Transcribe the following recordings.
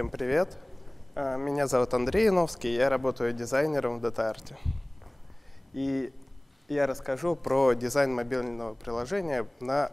Всем привет. А, Меня зовут Андрей Яновский, я работаю дизайнером в DataArt. И я расскажу про дизайн мобильного приложения на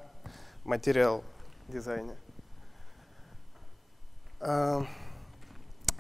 материал дизайне. А,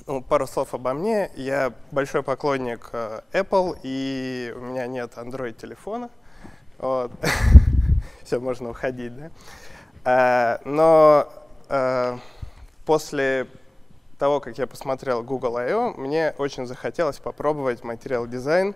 Ну, пару слов обо мне. Я большой поклонник э, Apple, и у меня нет Android-телефона. Вот. Все, можно уходить, да? Но э, после того, как я посмотрел Google I.O., мне очень захотелось попробовать материал дизайн,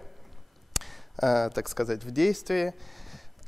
э, так сказать, в действии.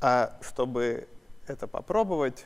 А чтобы это попробовать,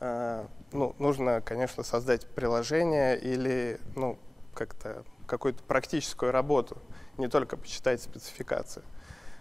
э, ну, нужно, конечно, создать приложение или ну, как-то какую-то практическую работу, не только почитать спецификацию.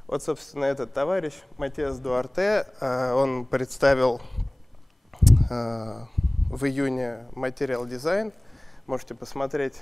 Вот, собственно, этот товарищ, Матиас Дуарте, э, он представил э, в июне материал дизайн. Можете посмотреть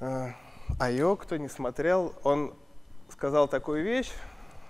I.O., кто не смотрел. Он сказал такую вещь,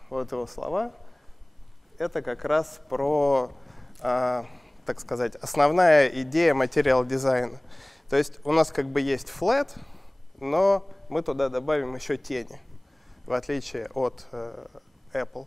вот его слова. Это как раз про, э, так сказать, основная идея материал дизайна. То есть у нас как бы есть flat, но мы туда добавим еще тени, в отличие от э, Apple.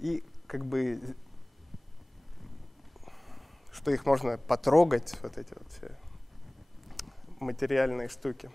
И как бы, что их можно потрогать, вот эти вот все материальные штуки.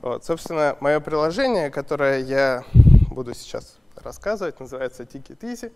Вот, собственно, мое приложение, которое я буду сейчас рассказывать, называется Ticket Easy.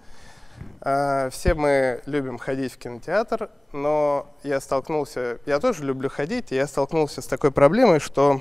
Uh, все мы любим ходить в кинотеатр, но я столкнулся, я тоже люблю ходить, и я столкнулся с такой проблемой, что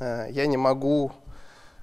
uh, я не могу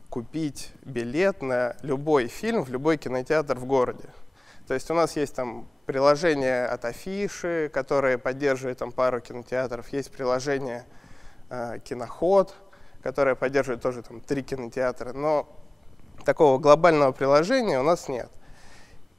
купить билет на любой фильм в любой кинотеатр в городе. То есть у нас есть там приложение от Афиши, которое поддерживает там пару кинотеатров, есть приложение uh, Киноход, которое поддерживает тоже там три кинотеатра, но такого глобального приложения у нас нет.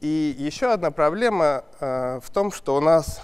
И еще одна проблема э, в том, что у нас,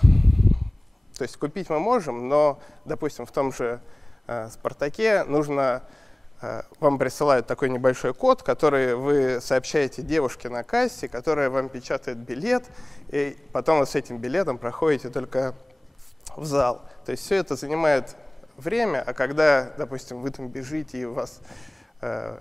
то есть купить мы можем, но, допустим, в том же э, Спартаке нужно, э, вам присылают такой небольшой код, который вы сообщаете девушке на кассе, которая вам печатает билет, и потом вы с этим билетом проходите только в зал. То есть все это занимает время, а когда, допустим, вы там бежите и у вас э,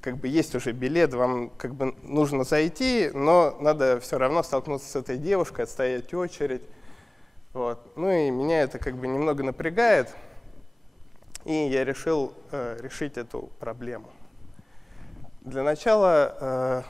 как бы есть уже билет, вам как бы нужно зайти, но надо все равно столкнуться с этой девушкой, отстоять очередь. Вот. Ну и меня это как бы немного напрягает, и я решил э, решить эту проблему. Для начала э,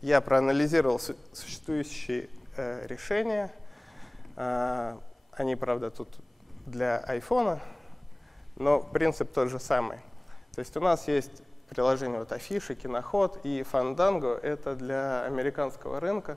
я проанализировал су существующие э, решения. Э, они, правда, тут для айфона, но принцип тот же самый. То есть у нас есть приложение вот Афиши, Киноход и Fandango. Это для американского рынка.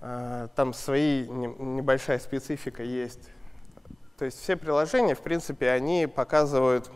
А, там свои небольшая специфика есть. То есть все приложения, в принципе, они показывают,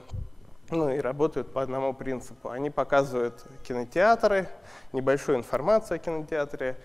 ну и работают по одному принципу. Они показывают кинотеатры, небольшую информацию о кинотеатре,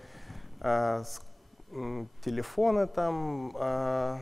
а, телефоны там, а,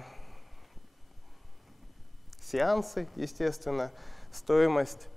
сеансы, естественно, стоимость.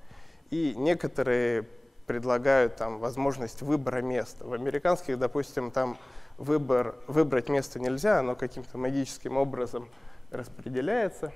И некоторые предлагают там возможность выбора места. В американских, допустим, там выбор, выбрать место нельзя, оно каким-то магическим образом распределяется.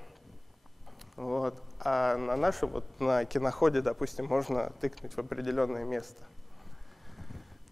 Вот. А на нашем, вот на киноходе, допустим, можно тыкнуть в определенное место.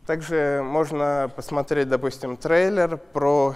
Также можно посмотреть, допустим, трейлер про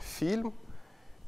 фильм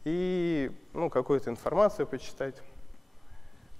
и ну, какую-то информацию почитать.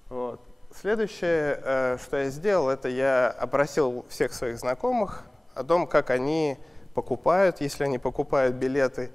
Вот. Следующее, э, что я сделал, это я опросил всех своих знакомых о том, как они покупают, если они покупают билеты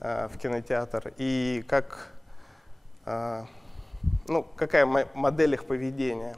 в кинотеатр, и как, э, ну, какая модель их поведения.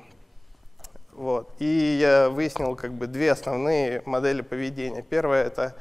Вот. И я выяснил как бы две основные модели поведения. Первое — это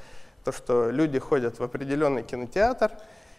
то, что люди ходят в определенный кинотеатр,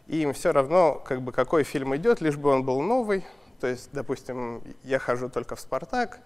и им все равно, как бы, какой фильм идет, лишь бы он был новый, то есть, допустим, я хожу только в «Спартак»,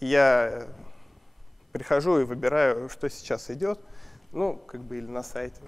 я прихожу и выбираю, что сейчас идет, ну, как бы или на сайте.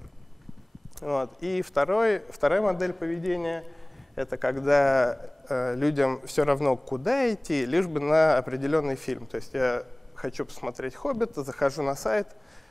Вот. И второй, вторая модель поведения — это когда э, людям все равно, куда идти, лишь бы на определенный фильм. То есть я хочу посмотреть «Хоббита», захожу на сайт,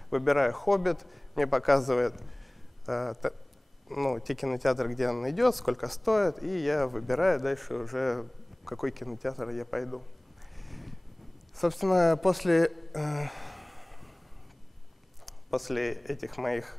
выбираю «Хоббит», мне показывает э, ну, те кинотеатры, где он идет, сколько стоит, и я выбираю дальше уже, в какой кинотеатр я пойду. Собственно, после, э, после этих моих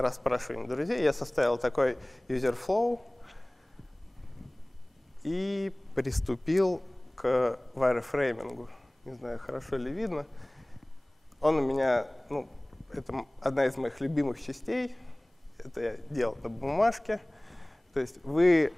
расспрашиваний друзей я составил такой user flow и приступил к wireframing. Не знаю, хорошо ли видно. Он у меня, ну, это одна из моих любимых частей. Это я делал на бумажке. То есть вы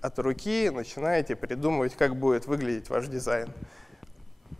от руки начинаете придумывать, как будет выглядеть ваш дизайн.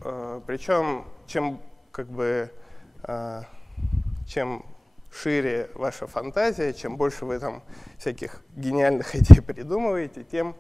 Э, Причем, чем как бы э, чем шире ваша фантазия, чем больше вы там всяких гениальных идей придумываете, тем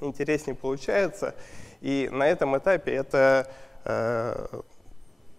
интереснее получается. И на этом этапе это э,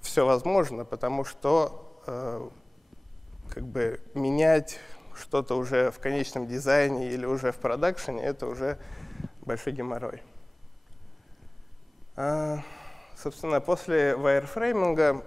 все возможно, потому что э, как бы менять что-то уже в конечном дизайне или уже в продакшене, это уже большой геморрой. А, собственно, после вайрфрейминга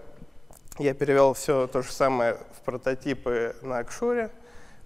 я перевел все то же самое в прототипы на Акшуре,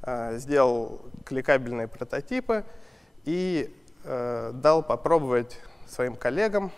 а, сделал кликабельные прототипы и а, дал попробовать своим коллегам,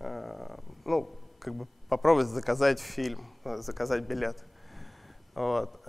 а, ну, как бы попробовать заказать фильм, заказать билет. Вот.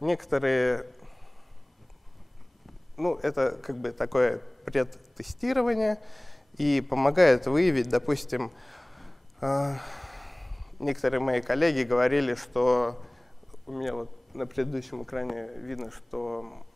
Некоторые, ну, это как бы такое предтестирование и помогает выявить, допустим, некоторые мои коллеги говорили, что у меня вот на предыдущем экране видно, что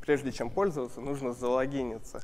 прежде чем пользоваться, нужно залогиниться.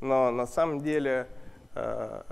Но на самом деле, э,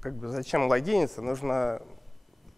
как бы зачем логиниться? Нужно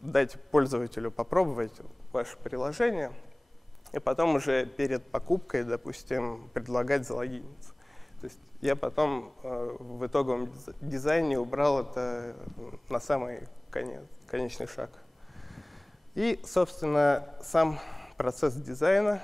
дать пользователю попробовать ваше приложение, и потом уже перед покупкой, допустим, предлагать залогиниться. То есть я потом э, в итоговом дизайне убрал это на самый конец, конечный шаг. И, собственно, сам процесс дизайна.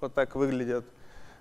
Вот так выглядят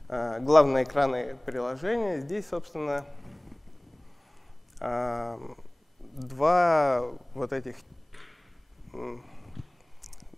э, главные экраны приложения. Здесь, собственно, э, два вот этих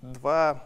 два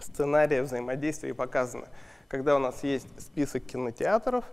сценария взаимодействия показаны. Когда у нас есть список кинотеатров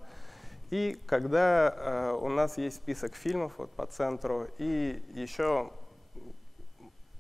и когда э, у нас есть список фильмов вот по центру и еще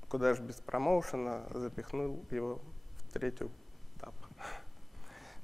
куда же без промоушена, запихнул его в третью этап.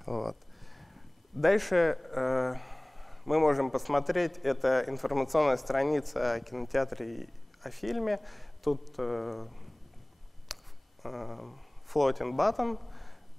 Вот. Дальше э, мы можем посмотреть, это информационная страница о кинотеатре и о фильме. Тут э, э, floating button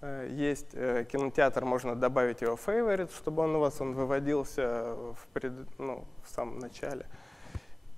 э, есть, э, кинотеатр, можно добавить его favorite, чтобы он у вас он выводился в, пред, ну, в самом начале.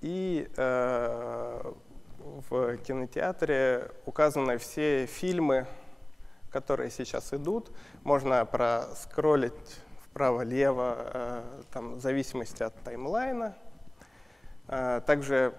И э, в кинотеатре указаны все фильмы, которые сейчас идут. Можно проскроллить вправо-лево, э, там, в зависимости от таймлайна. Э, также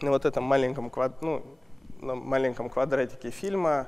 на вот этом маленьком, квад... ну, на маленьком квадратике фильма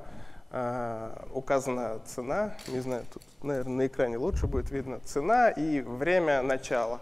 э, указана цена. Не знаю, тут, наверное, на экране лучше будет видно. Цена и время начала.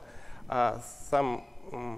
А, сам,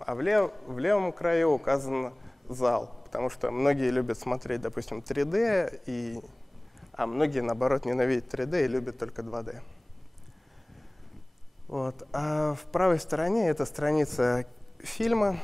а в, лев... в левом краю указано зал, потому что многие любят смотреть, допустим, 3D, и, а многие, наоборот, ненавидят 3D и любят только 2D. Вот. А в правой стороне это страница фильма.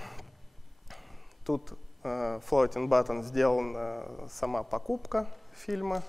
Тут э, floating button сделана сама покупка фильма.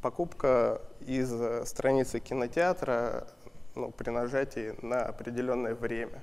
Покупка из страницы кинотеатра ну, при нажатии на определенное время.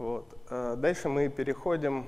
Вот. А дальше мы переходим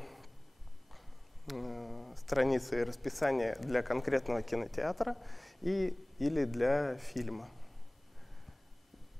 э, страницы расписания для конкретного кинотеатра и, или для фильма.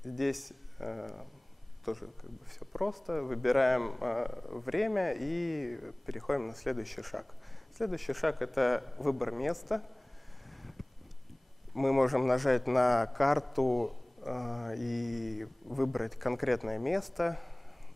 Здесь э, тоже как бы все просто. Выбираем э, время и переходим на следующий шаг. Следующий шаг — это выбор места. Мы можем нажать на карту э, и выбрать конкретное место —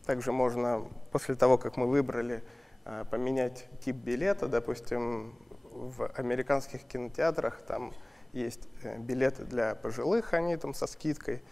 также можно, после того, как мы выбрали, а, поменять тип билета. Допустим, в американских кинотеатрах там есть э, билеты для пожилых, они там со скидкой.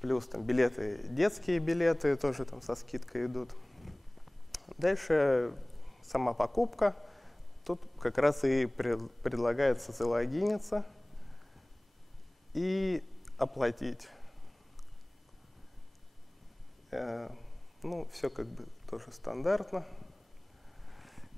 Плюс там билеты, детские билеты тоже там со скидкой идут. Дальше сама покупка. Тут как раз и предлагается залогиниться. и оплатить. Э, ну, все как бы тоже стандартно.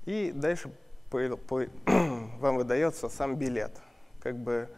И дальше по, по, вам выдается сам билет. Как бы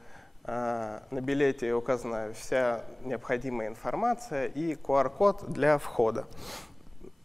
э, на билете указана вся необходимая информация и QR-код для входа.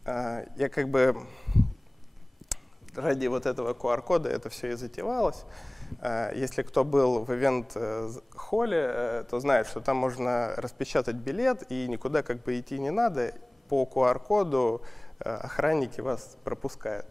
Э, я как бы ради вот этого QR-кода это все и затевалось. Э, если кто был в ивент-холле, э, то знает, что там можно распечатать билет, и никуда как бы идти не надо. По QR-коду э, охранники вас пропускают.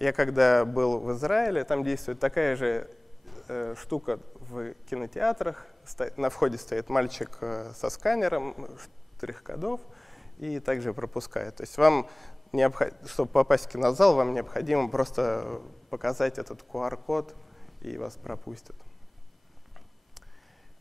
Я когда был в Израиле, там действует такая же штука в кинотеатрах. На входе стоит мальчик со сканером штрих-кодов и также пропускает. То есть вам, чтобы попасть в кинозал, вам необходимо просто показать этот QR-код и вас пропустят.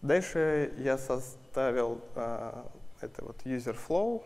Дальше я составил а, это вот user flow.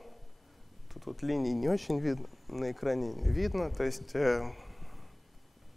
Тут вот линии не очень видно, на экране не видно. То есть э,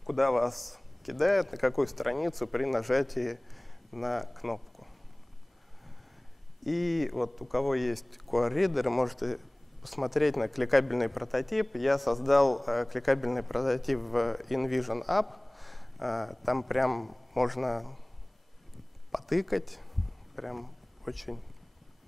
куда вас кидают, на какую страницу при нажатии на кнопку. И вот у кого есть QR-ридер, можете посмотреть на кликабельный прототип. Я создал э, кликабельный прототип в InVision App. А, там прям можно потыкать, прям очень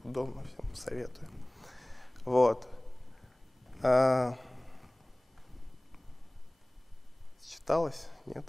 удобно, всем советую. Вот. А, читалось? Нет?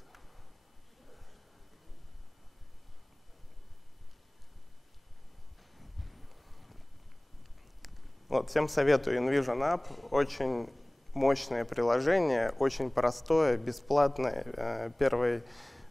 Вот, всем советую InVision App. Очень мощное приложение, очень простое, бесплатное, э, первый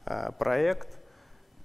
э, проект,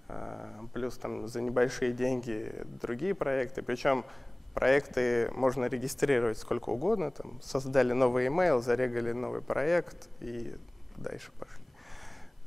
э, плюс там за небольшие деньги другие проекты, причем проекты можно регистрировать сколько угодно, там, создали новый email, зарегали новый проект и дальше пошли.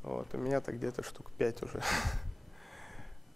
Вот, у меня-то где-то штук 5 уже.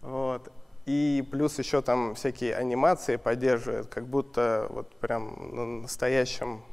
Вот. И плюс еще там всякие анимации поддерживают, как будто вот прям на настоящем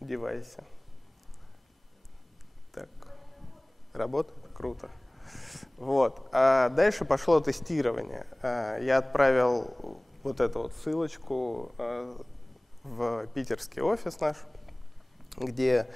девайсе. Так, работает? Круто. Вот. А дальше пошло тестирование. А, я отправил вот эту вот ссылочку а, в питерский офис наш, где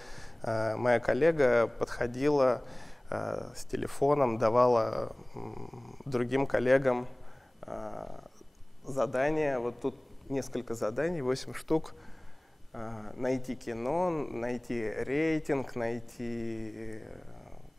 а, моя коллега подходила с телефоном, давала другим коллегам задания. Вот тут несколько заданий, 8 штук – найти кино, найти рейтинг, найти, э,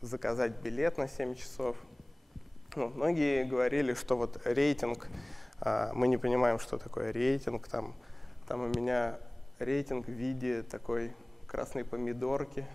заказать билет на 7 часов. Ну, многие говорили, что вот рейтинг, мы не понимаем, что такое рейтинг. Там, там у меня рейтинг в виде такой красной помидорки.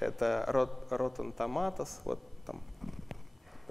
Это Rotten Tomatoes, вот там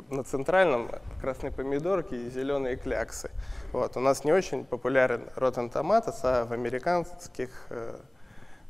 на центральном красные помидорки и зеленые кляксы. Вот. У нас не очень популярен Rotten Tomatoes, а в американских, э,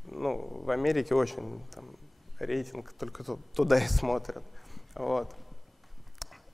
ну, в Америке очень там, рейтинг только туда и смотрят. Вот.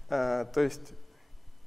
А, то есть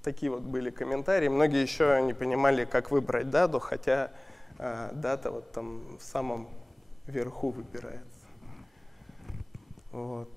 такие вот были комментарии. Многие еще не понимали, как выбрать дату, хотя а, дата вот там в самом верху выбирается. Вот.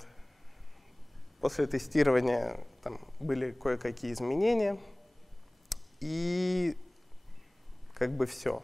После тестирования там были кое-какие изменения, и как бы все.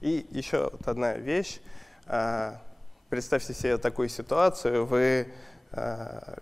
И еще вот одна вещь. А, представьте себе такую ситуацию, вы а,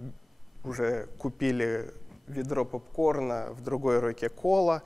уже купили ведро попкорна, в другой руке кола,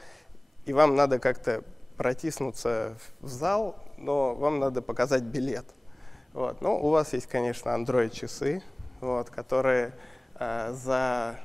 и вам надо как-то протиснуться в зал, но вам надо показать билет. Вот. Ну, у вас есть, конечно, Android-часы, вот, которые Э, за,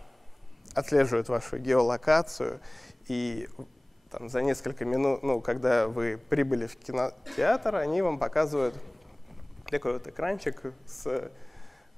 отслеживают вашу геолокацию, и там, за несколько минут, ну, когда вы прибыли в кинотеатр, они вам показывают такой вот экранчик с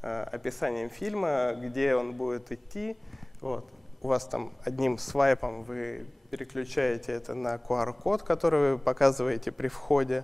э, описанием фильма, где он будет идти. Вот. У вас там одним свайпом вы переключаете это на QR-код, который вы показываете при входе,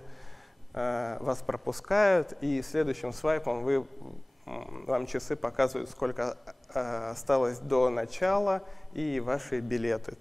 э, вас пропускают, и следующим свайпом вы вам часы показывают, сколько э, осталось до начала и ваши билеты.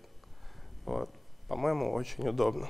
Вот. По-моему, очень удобно.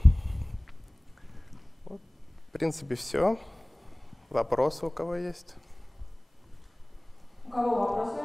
Вот. В принципе, все. Вопросы у кого есть? У кого вопросы?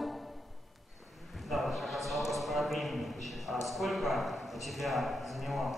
Да, вот как раз вопрос про времени. А а сколько у тебя заняло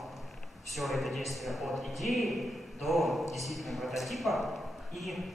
все это действие от идеи до действительно прототипа и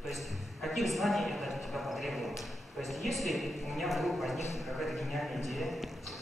то есть каких знаний это от тебя потребовало? То есть если у меня вдруг возникнет какая-то гениальная идея,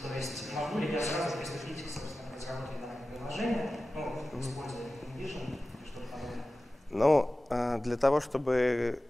то есть могу ли я сразу приступить собственно, к разработке данного приложения, ну, используя InVision или что-то подобное? Ну, а, для того, чтобы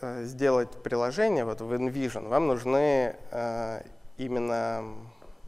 а, сделать приложение вот в InVision, вам нужны а, именно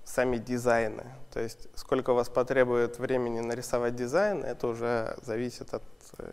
сами дизайны. То есть сколько у вас потребует времени нарисовать дизайн, это уже зависит от э,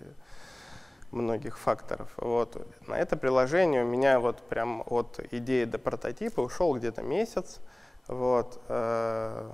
многих факторов. Вот. На это приложение у меня вот прям от идеи до прототипа ушел где-то месяц. Вот. Э,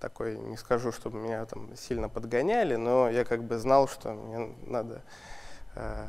такой, не скажу, чтобы меня там сильно подгоняли, но я как бы знал, что мне надо э,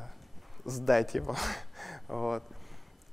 сдать его. вот.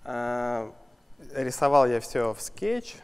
э, рисовал я все в скетч.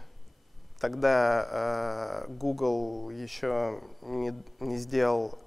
Тогда э, Google еще не, не сделал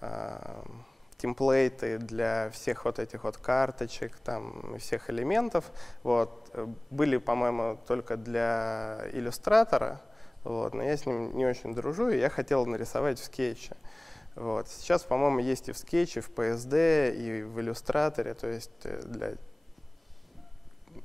э, темплейты для всех вот этих вот карточек, там, всех элементов. Вот. Были, по-моему, только для иллюстратора, вот, но я с ним не очень дружу, и я хотел нарисовать в скетче. Вот. Сейчас, по-моему, есть и в скетче, в PSD, и в иллюстраторе, то есть э, для,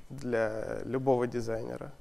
для любого дизайнера.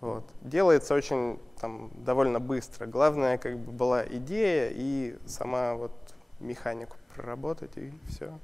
Вот. Делается очень там, довольно быстро. Главное, как бы была идея и сама вот механику проработать, и все.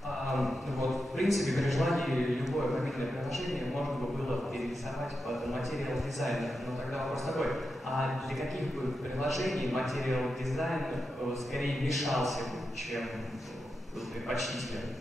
А, вот, в принципе, при желании любое мобильное приложение можно бы было перерисовать под материал дизайна. Но тогда вопрос такой, а для каких бы приложений материал дизайн э, скорее мешался бы, чем э, предпочтителен?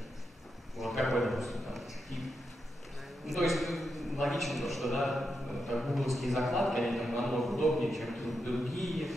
Вот какой, допустим, там? Ну, то есть логично то, что, да, гугловские закладки, они там намного удобнее, чем другие,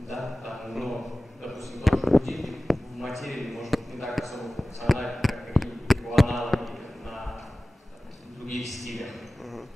да, там, но, допустим, тот же будильник в материи может не так особо функциональный, как какие-нибудь его аналоги на там, других стилях. Угу.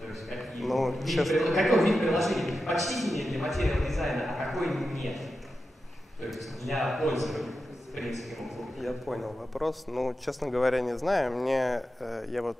То есть какие, ну, вид, честно... какой вид приложения почтительнее для материал дизайна, а какой нет? То есть для пользователя, в принципе, Я понял вопрос. Ну, честно говоря, не знаю. Мне, э, я вот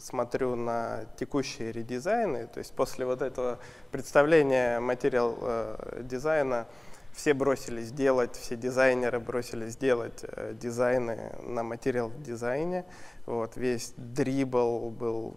смотрю на текущие редизайны, то есть после вот этого представления материал э, дизайна все бросились делать, все дизайнеры бросились делать э, дизайны на материал дизайне. Вот, весь дрибл был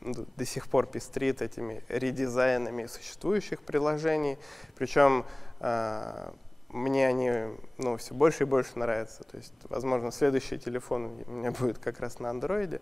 до сих пор пестрит этими редизайнами существующих приложений. Причем э, мне они ну, все больше и больше нравятся. То есть, возможно, следующий телефон у меня будет как раз на андроиде.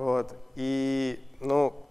Вот. И, ну,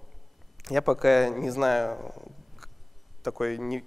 я пока не знаю такой не,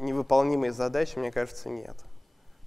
невыполнимой задачи, мне кажется, нет.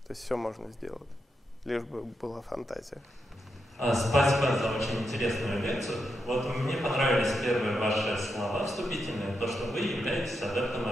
То есть все можно сделать, лишь бы была фантазия. А, спасибо за очень интересную лекцию. Вот мне понравились первые ваши слова вступительные, то, что вы являетесь адептом.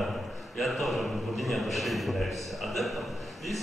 Я тоже в глубине души являюсь адептом. И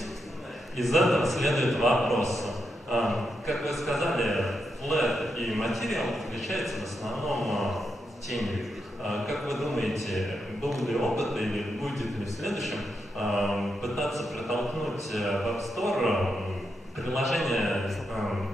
из этого следует вопрос. А, как вы сказали, flat и материал отличаются в основном а, тенью. А, как вы думаете, был ли опыт или будет ли в следующем а, пытаться протолкнуть э, в App Store приложение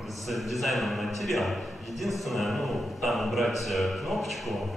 с дизайном материал? Единственное, ну, там убрать э, кнопочку,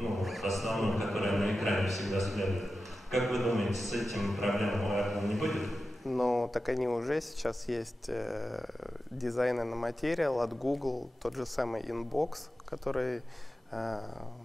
ну, основную, которая на экране всегда следует. Как вы думаете, с этим проблем у не будет? Но так они уже сейчас есть э, дизайны на материал от Google, тот же самый Inbox, который э,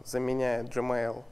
заменяет Gmail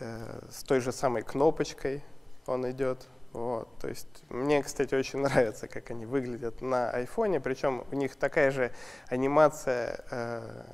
э, с той же самой кнопочкой он идет. Вот, то есть мне, кстати, очень нравится, как они выглядят на айфоне, причем у них такая же анимация, э,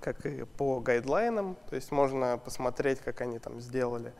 как и по гайдлайнам, то есть можно посмотреть, как они там сделали.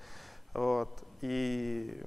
Вот, и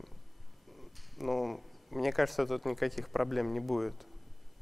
ну, мне кажется, тут никаких проблем не будет.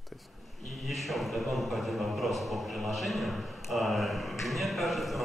есть... И еще вдогонку один вопрос по приложению. А, мне кажется,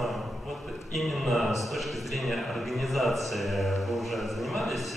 вот именно с точки зрения организации вы уже занимались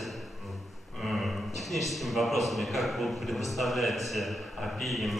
техническими вопросами, как вы предоставляете API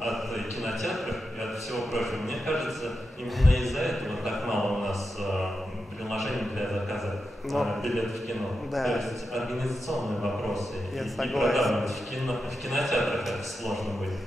от кинотеатров и от всего прочего. Мне кажется, именно из-за этого так мало у нас а, приложений для заказа Но, а, билетов в кино. Да. То есть организационные вопросы. Я и, согласен. И в, кино, в кинотеатрах это сложно будет.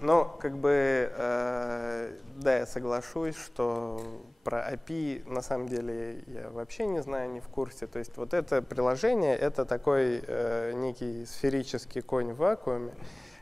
Ну, как бы, э, да, я соглашусь, что про API на самом деле я вообще не знаю, не в курсе. То есть вот это приложение, это такой э, некий сферический конь в вакууме,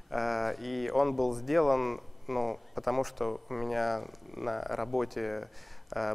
э, и он был сделан, ну, потому что у меня на работе э,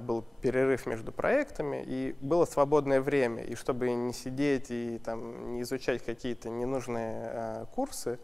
был перерыв между проектами, и было свободное время, и чтобы не сидеть и там, не изучать какие-то ненужные э, курсы,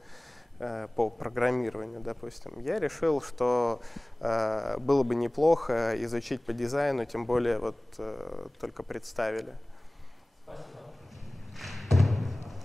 Э, по программированию, допустим, я решил, что э, было бы неплохо изучить по дизайну, тем более вот э, только представили. Спасибо.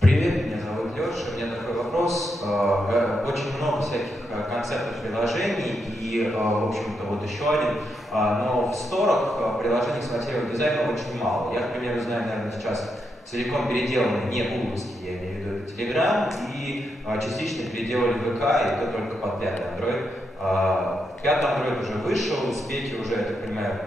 Привет, меня зовут Леша. У меня такой вопрос. Э, очень много всяких э, концептов приложений и, в общем-то, вот еще один. Но в сторах приложений с материалом дизайна очень мало. Я, к примеру, знаю, наверное, сейчас целиком переделаны не гугловские, я имею в виду Telegram, и а, частично переделали ВК, и то только под пятый Android. А, пятый Android уже вышел, спеки уже, я так понимаю,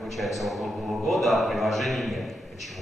получается около полугода, а приложений нет. Почему?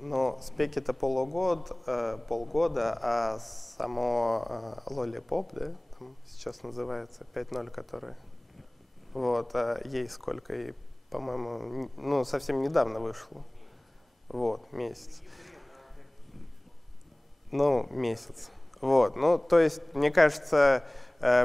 Ну, спеки это полугод, э, полгода, а само э, Lollipop, да, там сейчас называется 5.0, который, вот, а ей сколько, и, по-моему, ну, совсем недавно вышло. Вот, месяц. Ну, месяц. Вот, ну, то есть, мне кажется,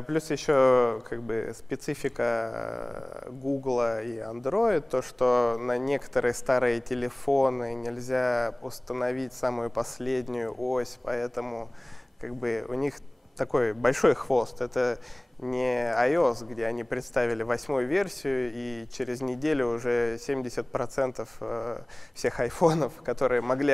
плюс еще как бы специфика Google и Android, то, что на некоторые старые телефоны нельзя установить самую последнюю ось, поэтому как бы у них такой большой хвост. Это не iOS, где они представили восьмую версию, и через неделю уже 70% э, всех айфонов, которые могли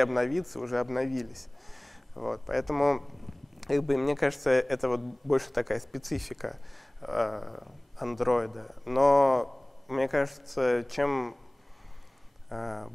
обновиться, уже обновились. Вот, поэтому, как бы, мне кажется, это вот больше такая специфика э, андроида. Но мне кажется, чем, э,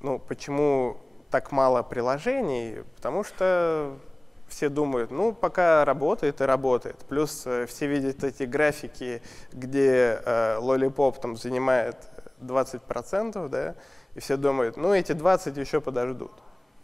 ну, почему так мало приложений, потому что все думают, ну, пока работает и работает. Плюс э, все видят эти графики, где э, Lollipop там занимает 20%, да, и все думают, ну, эти 20 еще подождут.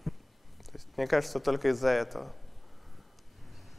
То есть, мне кажется, только из-за этого.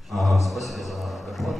А, спасибо за доклад.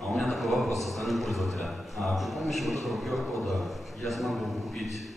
А у меня такой вопрос со стороны пользователя. А, при помощи вот этого QR-кода я смогу купить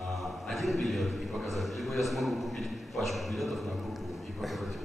а, один билет и показать, либо я смогу купить пачку билетов на группу и показать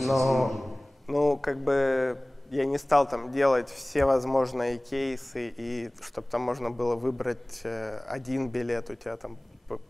но, ну, как бы я не стал там делать все возможные кейсы, и чтобы там можно было выбрать э, один билет, у тебя там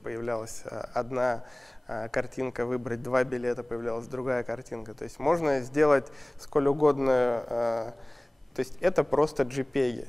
появлялась э, одна картинка, выбрать два билета, появлялась другая картинка. То есть можно сделать сколь угодно, то есть это просто JPEG.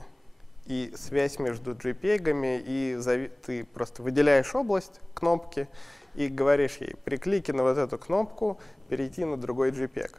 И связь между JPEG и ты просто выделяешь область, кнопки, и говоришь ей, при клике на вот эту кнопку перейти на другой JPEG.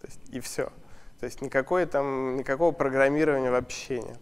То есть, и все. То есть никакой там, никакого программирования вообще нет.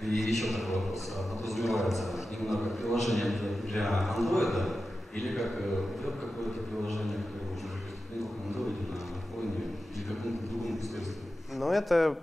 И еще такой вопрос. А подразумевается именно как приложение для Android или как э, веб какое-то приложение, которое можно запустить на Android, на iPhone или каком-то другом устройстве? Ну, это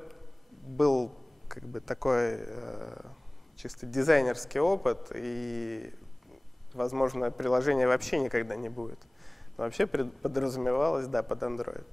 был как бы такой э, чисто дизайнерский опыт, и возможно, приложения вообще никогда не будет. Но вообще подразумевалось, да, под Android.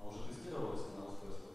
А уже тестировалось на устройствах?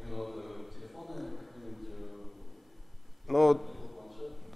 Э, телефоны какие-нибудь? Э, ну,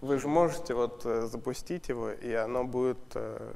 вы же можете вот э, запустить его, и оно будет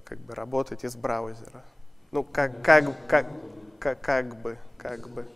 как бы работать из браузера. Ну, как, как, как, как, как бы, как бы.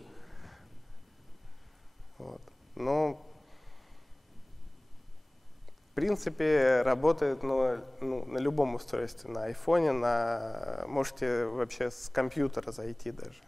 Вот. Но принципе, работает ну, ну, на любом устройстве, на айфоне, на, можете вообще с компьютера зайти даже.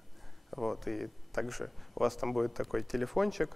Вот, и также у вас там будет такой телефончик,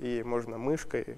и можно мышкой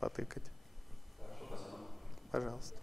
потыкать. Пожалуйста.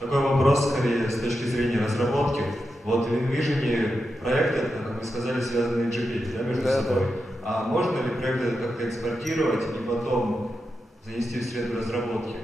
Такой вопрос, скорее, с точки зрения разработки. Вот в InVision проекты, как вы сказали, связаны JPEG да, между да, собой. Да. А можно ли проекты как-то экспортировать и потом занести в среду разработки?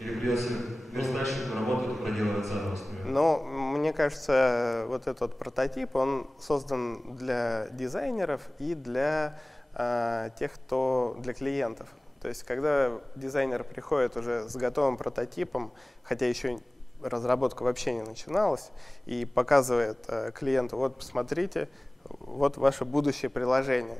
Или придется верстальщик работать и проделывать заново, Ну, мне кажется, вот этот прототип, он создан для дизайнеров и для э, тех, кто для клиентов. То есть, когда дизайнер приходит уже с готовым прототипом, хотя еще разработка вообще не начиналась, и показывает э, клиенту, вот посмотрите, вот ваше будущее приложение.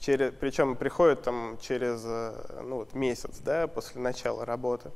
Через, причем приходит там через э, ну, вот месяц да, после начала работы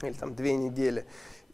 или там две недели.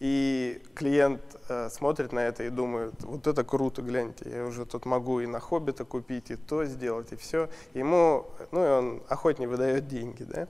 И клиент э, смотрит на это и думает, вот это круто, гляньте, я уже тут могу и на хоббита купить, и то сделать, и все. Ему, ну и он охотнее выдает деньги, да,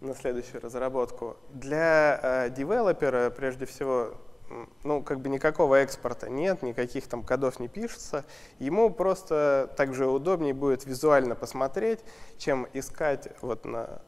на следующую разработку. Для э, девелопера, прежде всего, ну, как бы никакого экспорта нет, никаких там кодов не пишется. Ему просто также удобнее будет визуально посмотреть, чем искать вот на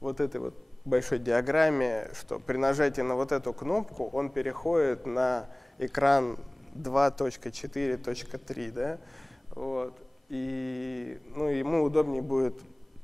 вот этой вот большой диаграмме, что при нажатии на вот эту кнопку он переходит на экран 2.4.3, да, вот. И ну, ему удобнее будет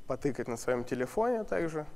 потыкать на своем телефоне также,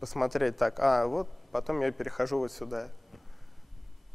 посмотреть так, а вот потом я перехожу вот сюда.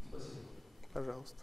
Спасибо. Пожалуйста.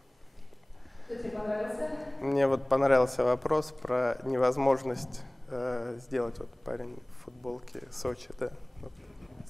Что тебе понравился? Мне вот понравился вопрос про невозможность э, сделать вот парень в футболке Сочи, да.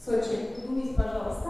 Сочи, поднимись, пожалуйста.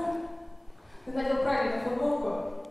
Ты надел правильную футболку.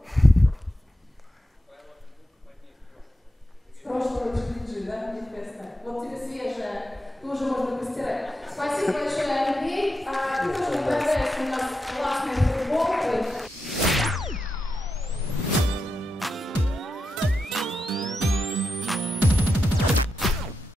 С прошлого GPG, да, Манифеста. Вот тебе свежая, тоже можно постирать. Спасибо большое, Андрей. А, тоже напоминаю, что у нас